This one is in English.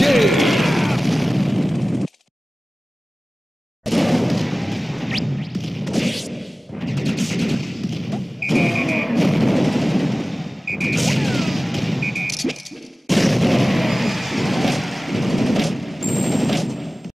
King.